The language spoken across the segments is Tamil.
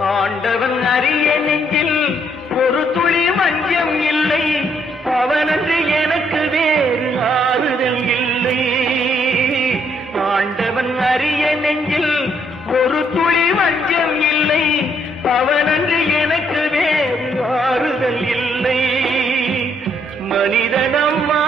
ஆண்டவன் அறிய நெஞ்சில் ஒரு துளி மஞ்சம் இல்லை. அவனன்று எனக்கு வேறு ஆறுதல் இல்லை. ஆண்டவன் அறிய நெஞ்சில் ஒரு துளி மஞ்சம் இல்லை. அவனன்று எனக்கு வேறு ஆறுதல் இல்லை. மனிதனம்மா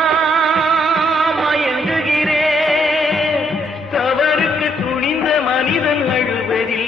மயங்குகிறே. தவறுக்கு துணிந்த மனிதன் அழுவதில்லையே